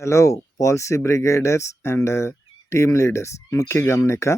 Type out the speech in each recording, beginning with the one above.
Hello policy brigaders and team leaders ముఖ్య గమనిక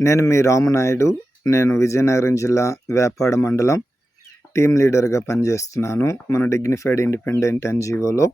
నేను మీ రామనాయుడు నేను విజయనగరం జిల్లా వేపాడ మండలం టీమ్ లీడర్గా పనిచేస్తున్నాను. మన డిగ్నిఫైడ్ ఇండిపెండెంట్ ఎన్జిఓలో.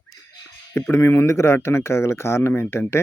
ఇప్పుడు మీ ముందుకు రావటానికి గల కారణం ఏంటంటే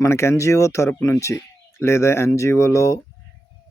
మనకి ఎన్జిఓ తరపు నుంచి లేదా ఎన్జిఓలో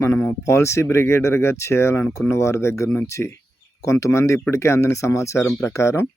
మనము పాలసీ బ్రిగేడర్గా చేయాలనుకున్న వారి దగ్గర నుంచి కొంతమంది ఇప్పటికే అందిన సమాచారం ప్రకారం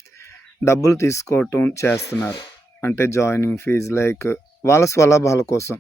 డబ్బులు తీసుకోవటం చేస్తున్నారు. అంటే జాయినింగ్ ఫీజు లైక్ వాళ్ళ స్వలాభాల కోసం.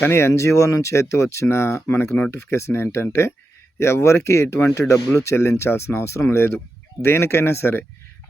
కానీ ఎన్జిఓ నుంచి అయితే వచ్చిన మనకి నోటిఫికేషన్ ఏంటంటే ఎవరికి ఎటువంటి డబ్బులు చెల్లించాల్సిన అవసరం లేదు. దేనికైనా సరే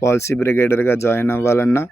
పాలసీ బ్రిగేడర్గా జాయిన్ అవ్వాలన్నా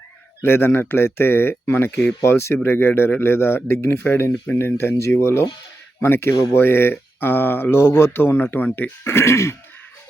లేదన్నట్లయితే మనకి పాలసీ బ్రిగేడర్ లేదా డిగ్నిఫైడ్ ఇండిపెండెంట్ ఎన్జిఓలో మనకి ఇవ్వబోయే లోగోతో ఉన్నటువంటి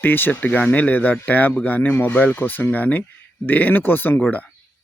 టీ షర్ట్ కానీ లేదా ట్యాబ్ కానీ మొబైల్ కోసం కానీ దేనికోసం కూడా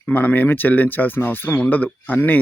మనం ఏమి చెల్లించాల్సిన అవసరం ఉండదు. అన్నీ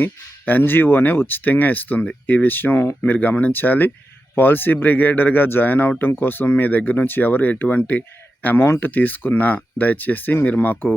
ఎన్జిఓనే ఉచితంగా ఇస్తుంది. ఈ విషయం మీరు గమనించాలి. పాలసీ బ్రిగేడర్గా జాయిన్ అవటం కోసం మీ దగ్గర నుంచి ఎవరు ఎటువంటి అమౌంట్ తీసుకున్నా దయచేసి మీరు మాకు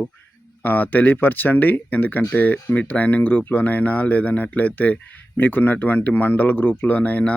తెలియపరచండి. ఎందుకంటే మీ ట్రైనింగ్ గ్రూప్లోనైనా లేదన్నట్లయితే మీకున్నటువంటి మండల గ్రూప్లోనైనా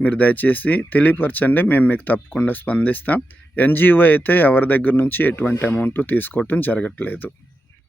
మీరు దయచేసి తెలియపరచండి. మేము మీకు తప్పకుండా స్పందిస్తాం. ఎన్జిఓ అయితే ఎవరి దగ్గర నుంచి ఎటువంటి అమౌంట్ తీసుకోవటం జరగట్లేదు.